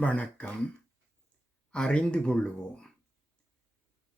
வணக்கம். அறிந்து கொள்ளுவோம்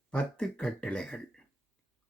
பத்து கட்டளைகள்.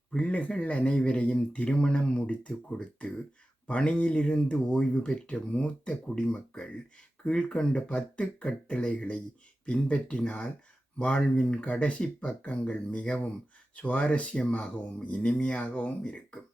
பிள்ளைகள் அனைவரையும் திருமணம் முடித்து கொடுத்து பணியிலிருந்து ஓய்வு பெற்ற மூத்த குடிமக்கள் கீழ்கண்ட பத்து கட்டளைகளை பின்பற்றினால் வாழ்வின் கடைசி பக்கங்கள் மிகவும் சுவாரஸ்யமாகவும் இனிமையாகவும் இருக்கும்.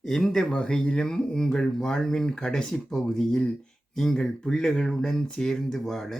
எந்த வகையிலும் உங்கள் வாழ்வின் கடைசி பகுதியில் நீங்கள் பிள்ளைகளுடன் சேர்ந்து வாழ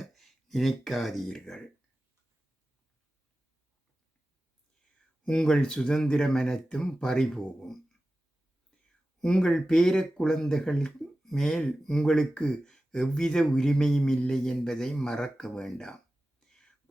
நினைக்காதீர்கள். உங்கள் சுதந்திர மனத்தும் பறிபோகும். உங்கள் பேர குழந்தைகள் மேல் உங்களுக்கு எவ்வித உரிமையும் இல்லை என்பதை மறக்க வேண்டாம்.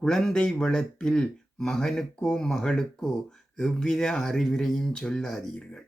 குழந்தை வளர்ப்பில் மகனுக்கோ மகளுக்கோ எவ்வித அறிவுரையும் சொல்லாதீர்கள்.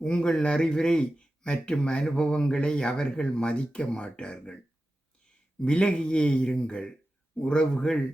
உங்கள் அறிவுரை மற்றும் அனுபவங்களை அவர்கள் மதிக்க மாட்டார்கள். விலகியே இருங்கள். உறவுகள்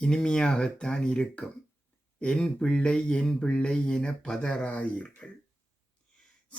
இனிமையாகத்தான் இருக்கும். என் பிள்ளை என் பிள்ளை என பதறாயீர்கள்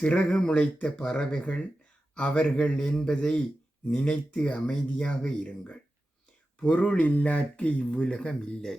சிறகு முளைத்த பறவைகள் அவர்கள் என்பதை நினைத்து அமைதியாக இருங்கள். பொருள் இல்லாற்று இவ்வுலகம் இல்லை.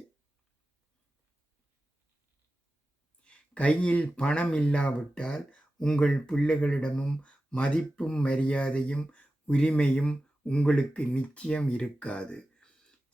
கையில் பணம் இல்லாவிட்டால் உங்கள் பிள்ளைகளிடமும் மதிப்பும் மரியாதையும் உரிமையும் உங்களுக்கு நிச்சயம் இருக்காது.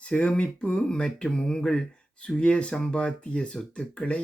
சேமிப்பு மற்றும் உங்கள் சுய சம்பாத்திய சொத்துக்களை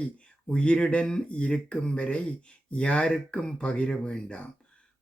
உயிருடன் இருக்கும் வரை யாருக்கும் பகிர வேண்டாம்.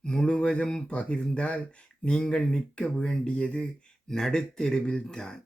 முழுவதும் பகிர்ந்தால் நீங்கள் நிற்க வேண்டியது நடுத்தெருவில்தான்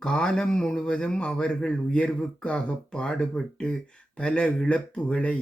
காலம் முழுவதும் அவர்கள் உயர்வுக்காக பாடுபட்டு பல இழப்புகளை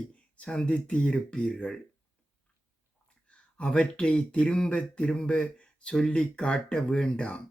சந்தித்திருப்பீர்கள். அவற்றை திரும்ப திரும்ப சொல்லி காட்ட வேண்டாம்.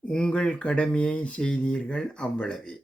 உங்கள் கடமையை செய்தீர்கள் அவ்வளவே.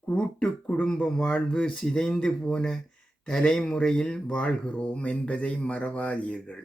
கூட்டு குடும்ப வாழ்வு சிதைந்து போன தலைமுறையில் வாழ்கிறோம் என்பதை மறவாதீர்கள்.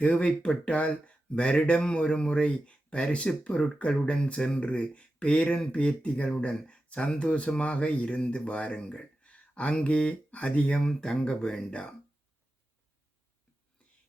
தேவைப்பட்டால் வருடம் ஒரு முறை பரிசுப் பொருட்களுடன் சென்று பேரன் பேத்திகளுடன் சந்தோஷமாக இருந்து வாருங்கள். அங்கே அதிகம் தங்க வேண்டாம்.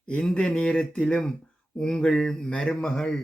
எந்த நேரத்திலும் உங்கள் மருமகள்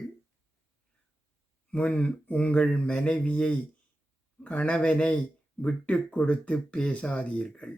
முன் உங்கள் மனைவியை கணவனை விட்டு கொடுத்து பேசாதீர்கள்.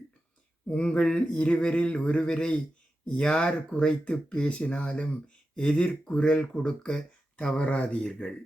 உங்கள் இருவரில் ஒருவரை யார் குறைத்து பேசினாலும் எதிர்குரல் கொடுக்க தவறாதீர்கள்.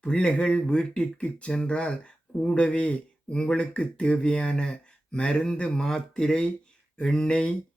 பிள்ளைகள் வீட்டிற்கு சென்றால் கூடவே உங்களுக்கு தேவையான மருந்து மாத்திரை எண்ணெய்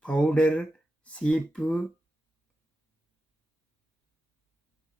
பவுடர் சீப்பு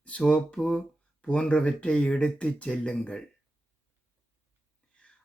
சோப்பு போன்றவற்றை எடுத்துச் செல்லுங்கள்.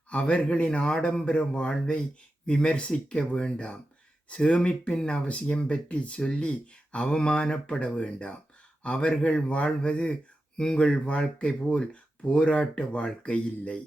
அவர்களின் ஆடம்பர வாழ்வை விமர்சிக்க வேண்டாம். சேமிப்பின் அவசியம் பற்றி சொல்லி அவமானப்பட வேண்டாம். அவர்கள் வாழ்வது உங்கள் வாழ்க்கை போல் போராட்ட வாழ்க்கை இல்லை.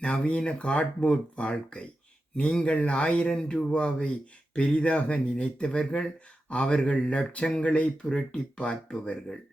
நவீன கார்ட்போர்ட் வாழ்க்கை. நீங்கள் ஆயிரம் ரூபாவை பெரிதாக நினைத்தவர்கள் அவர்கள் லட்சங்களை புரட்டி பார்ப்பவர்கள்.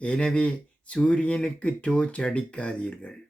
எனவே சூரியனுக்கு டோச் அடிக்காதீர்கள்.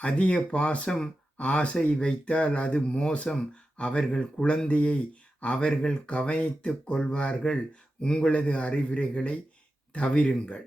அதிக பாசம் ஆசை வைத்தால் அது மோசம். அவர்கள் குழந்தையை அவர்கள் கவனித்துக் கொள்வார்கள். உங்களது அறிவுரைகளை தவிருங்கள்.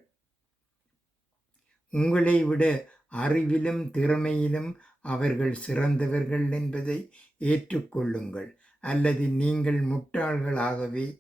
உங்களை விட அறிவிலும் திறமையிலும் அவர்கள் சிறந்தவர்கள் என்பதை ஏற்றுக்கொள்ளுங்கள். அல்லது நீங்கள் முட்டாள்களாகவே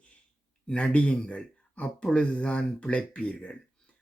நடியுங்கள். அப்பொழுதுதான் பிழைப்பீர்கள்.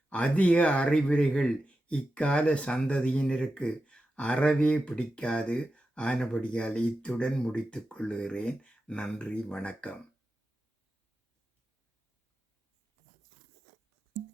அதிக அறிவுரைகள் இக்கால சந்ததியினருக்கு அறவே பிடிக்காது. ஆனபடியால் இத்துடன் முடித்துக்கொள்கிறேன் நன்றி. வணக்கம்.